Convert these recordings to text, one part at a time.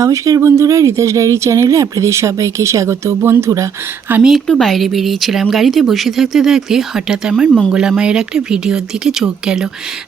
নমস্কার বন্ধুরা, রিতাস ডায়েরি চ্যানেলে আপনাদের সবাইকে স্বাগত। বন্ধুরা, আমি একটু বাইরে বেরিয়েছিলাম। গাড়িতে বসে থাকতে থাকতে হঠাৎ আমার মঙ্গলা মায়ের একটা ভিডিওর দিকে চোখ গেল।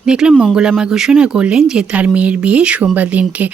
দেখলাম মঙ্গলা মা ঘোষণা করলেন যে তার মেয়ের বিয়ে সোমবার দিনকে।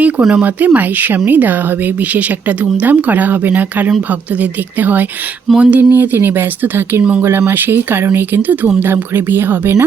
এই কোনো মতে মায়ের সামনেই দেওয়া হবে। বিশেষ একটা ধুমধাম করা হবে না, কারণ ভক্তদের দেখতে হয়, মন্দির নিয়ে তিনি ব্যস্ত থাকেন মঙ্গলা মা, সেই কারণেই কিন্তু ধুমধাম করে বিয়ে হবে না।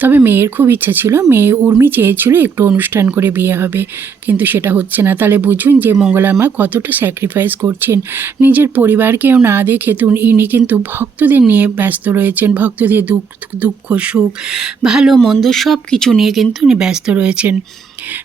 তবে মেয়ের খুব ইচ্ছা ছিল, মেয়ে উর্মি চেয়েছিল একটু অনুষ্ঠান করে বিয়ে হবে, কিন্তু সেটা হচ্ছে না। তাহলে বুঝুন যে মঙ্গলা মা কতটা স্যাক্রিফাইস করছেন। নিজের পরিবারকেও না দেখে ইনি কিন্তু ভক্তদের নিয়ে ব্যস্ত রয়েছেন। ভক্তদের দুঃখ দুঃখ, সুখ, ভালো, মন্দ সব কিছু নিয়ে কিন্তু উনি ব্যস্ত রয়েছেন।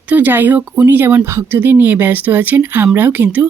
তো যাই হোক, উনি যেমন ভক্তদের নিয়ে ব্যস্ত আছেন, আমরাও কিন্তু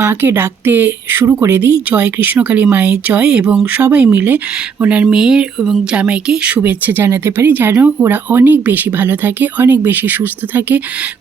মাকে ডাকতে শুরু করে দিই। জয় কৃষ্ণকালী মায়ের জয় এবং সবাই মিলে ওনার মেয়ে এবং জামাইকে শুভেচ্ছা জানাতে পারি যেন ওরা অনেক বেশি ভালো থাকে, অনেক বেশি সুস্থ থাকে,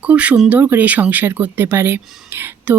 খুব সুন্দর করে সংসার করতে পারে। তো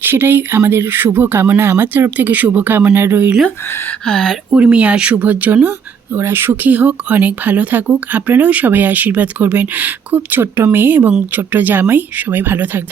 সেটাই আমাদের শুভ কামনা আমার তরফ থেকে শুভ কামনা রইল। আর উর্মি আর শুভর জন্য ওরা সুখী হোক, অনেক ভালো থাকুক। আপনারাও সবাই আশীর্বাদ করবেন। খুব ছোট্ট মেয়ে এবং ছোট্ট জামাই, সবাই ভালো থাকবে